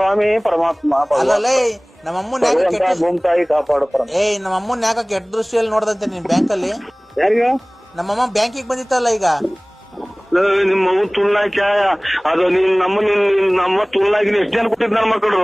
ಸ್ವಾಮಿ ಪರಮಾತ್ಮ. ಅಲ್ಲಲ್ಲೇ ನಮ್ಮ ಅಮ್ಮನ ಯಾಕೆ ಕೆಟ್ಟ ಭೂಮಿ ತಾಯಿ ಕಾಪಾಡು ಪರಮ ಏಯ್ ನಮ್ಮ ಅಮ್ಮನ ಯಾಕೆ ಕೆಟ್ಟ ದೃಷ್ಟಿಯಲ್ಲಿ ನೋಡ್ದಂತೆ ನೀನ್ ಬ್ಯಾಂಕಲ್ಲಿ? ಯಾರಿಗ? ನಮ್ಮಮ್ಮ ಬ್ಯಾಂಕಿಗೆ ಬಂದಿತ್ತಲ್ಲ ಈಗ? ನಿಮ್ಮ ಮಗು ತುಳ್ಳಾಕ ಅದು ನಿನ್ ನಮ್ಮ ನಿನ್ ನಿನ್ ನಮ್ಮ ತುಳ್ಳಾಗಿ ಎಷ್ಟು ಜನ ಕೊಟ್ಟಿದ್ ನನ್ನ ಮಕ್ಕಳು?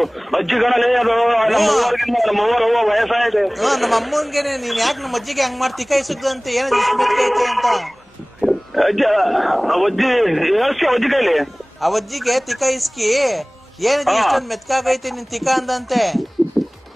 ಗಣಲೇ ಅದು ನಮ್ಮ ಅವ್ವರ್ಗಿನ್ನ ನಮ್ಮ ಅವ್ವರ ಅವ್ವ ವಯಸ್ಸಾಗಿದೆ ನಮ್ಮ ಅಮ್ಮನ್ಗೆ ನೀನ್ ಯಾಕೆ ನಮ್ಮ ಅಜ್ಜಿಗೆ ಹಂಗ್ ಮಾಡಿ ತಿಕಾಯಿ ಅಂತ ಏನೋ ಅಂತ? ಅಜ್ಜ ಆ ಅಜ್ಜಿ ಎಷ್ಟು ಅಜ್ಜಿ ಕೈಲಿ? ಆ ಅಜ್ಜಿಗೆ ತಿಕ ಇಸ್ಕಿ ಏನಿದೆ ಇಷ್ಟೊಂದು ಮೆತ್ಕಾಗೈತೆ ನಿನ್ ತಿಕ ಅಂದಂತೆ?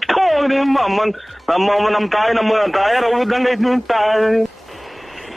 ಥು, ನಿಮ್ಮ ಅಮ್ಮನ್ ನಮ್ಮ ಅಮ್ಮ ನಮ್ಮ ತಾಯಿ ನಮ್ಮ ತಾಯರ ಹೋಗಿದ್ದಂಗ ಐತಿ ನಿಮ್ ತಾಯಿ.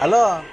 ಹಲೋ?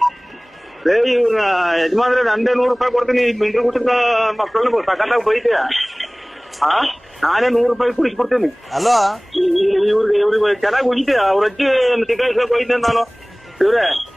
ಏ ಇವ್ನ ಯಜಮಾನ್ರೆ ನಂದೇ ನೂರು ರೂಪಾಯಿ ಕೊಡ್ತೀನಿ. ಮಿಂಟ್ರಿ ಕುಟ್ಟಿದ ಮಕ್ಕಳನ್ನ ಸಕತ್ತಾಗಿ ಬೈತೀಯ? ಹಾ ನಾನೇ ನೂರು ರೂಪಾಯಿ ಕುಡಿಸ್ಬಿಡ್ತೀನಿ. ಹಲೋ? ಇವ್ರಿಗೆ ಇವ್ರಿಗೆ ಚೆನ್ನಾಗಿ ಉಗಿತೀಯ ಅವ್ರ ಅಜ್ಜಿ ತಿಗಾಯಿಸ್ಬೇಕು ಹೋಯ್ತೀನಿ ನಾನು. ಇವ್ರೆ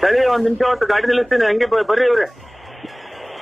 ಸರಿ ಒಂದ್ ನಿಮಿಷ ಹೊತ್ತು ಗಾಡಿ ನಿಲ್ಲಿಸ್ತೀನಿ. ಹಂಗೆ ಬ- ಬರ್ರಿ ಇವ್ರೆ.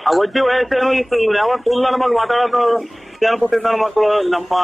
ಆ ಅಜ್ಜಿ ವಯಸ್ಸೇನು ಯಾವ ಸುಳ್ಳು ನನ್ನ ಮಗ ಮಾತಾಡೋದು ನನ್ನ ಮಕ್ಕಳು ನಮ್ಮ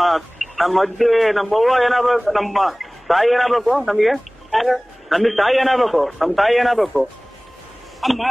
ನಮ್ಮ ಅಜ್ಜಿ ನಮ್ಮ ಅವ್ವ ಏನಾಗ್ಬೇಕು ನಮ್ಮ ತಾಯಿ ಏನಾಗ್ಬೇಕು ನಮಗೆ? ನಮಗೆ ತಾಯಿ ಏನಾಗ್ಬೇಕು? ನಮ್ಮ ತಾಯಿ ಏನಾಗ್ಬೇಕು? ಅಮ್ಮ.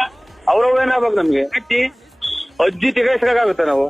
ಅವ್ರವ್ವ ಏನಾಗ್ಬೇಕು ನಮ್ಗೆ? ಅಜ್ಜಿ. ಅಜ್ಜಿ ತಿಗಾಯಿಸ್ಬೇಕಾಗುತ್ತೆ ನಾವು.